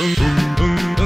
boom, boom, boom.